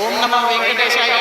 ఓం నమో వెంకటేశాయ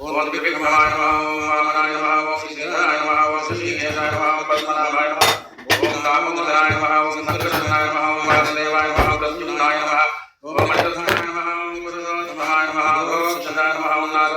ఓం త్రివిక్రమాయ నమః ఓం వామనాయ నమః ఓం శ్రీధరాయ నమః ఓం శ్రీకేశాయ నమః ఓం పద్మనాభాయ నమః ఓం దామోదరాయ నమః ఓం సంకర్షణాయ నమః ఓం వాసుదేవాయ నమః ఓం ప్రద్యుమ్నాయ నమః ఓం అచ్యుతాయ నమః ఓం పురుషోత్తమాయ నమః ఓం చంద్రాయ నమః ఓం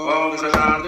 ఓం వేంద్రాయ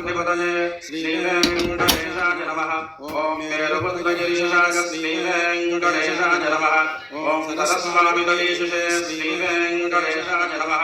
నమః ఓం హరయే నమః ఓం శ్రీకృష్ణాయ నమః ఓం వెంకటేశాయ శ్రీ వెంకటేశాయ నమః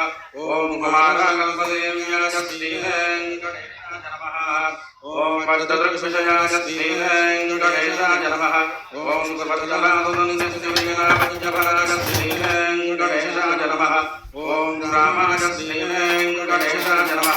ఓం శేషాద్రినిలయాయ శ్రీ వెంకటేశాయ నమః ఓం శతదృగ్గోచరాయ శ్రీ వెంకటేశాయ నమః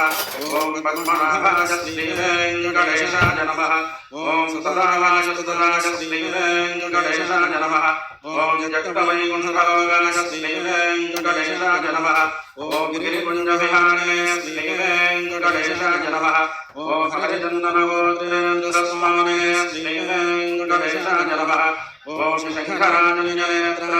వెంకటేశాయ నమః. ఓం పద్మనాభాయ శ్రీ వెంకటేశాయ నమః. ఓం సుతరామాయ సుతరాజ శ్రీ వెంకటేశాయ నమః. ఓం జగత్తవైకుంఠరాజ శ్రీ వెంకటేశాయ నమః. ఓం గిరిపుంజ విహారే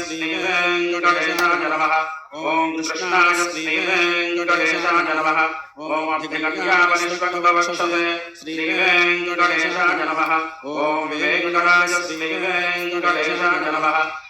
శ్రీ వెంకటేశాయ నమః ఓం హరిచందనవోత్రేంద్రస్వామే శ్రీ వెంకటేశాయ నమః ఓం శంకరాజనేత్రాజ శ్రీ వెంకటేశాయ నమః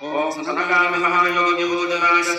ఓం వసూవరిజరత్నాత్రే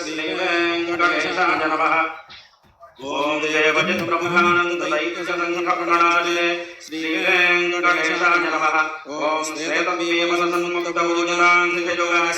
శ్రీ వెంకటేశాయ నమః ఓం కృష్ణాయ శ్రీ వెంకటేశాయ నమః ఓం అభికన్యావనిష్పవక్షసే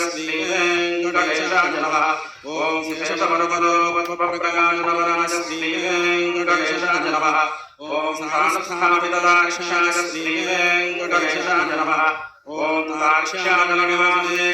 శ్రీ వెంకటేశాయ నమః ఓం వెంకటరాజ శ్రీ వెంకటేశాయ నమః ఓం సనగామి మహాయోగి భూజరాజ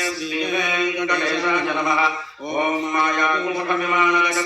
శ్రీ వెంకటేశాయ నమః. ఓం దేవజన బ్రహ్మానంద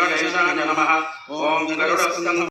దైత్యసంఘటనాలే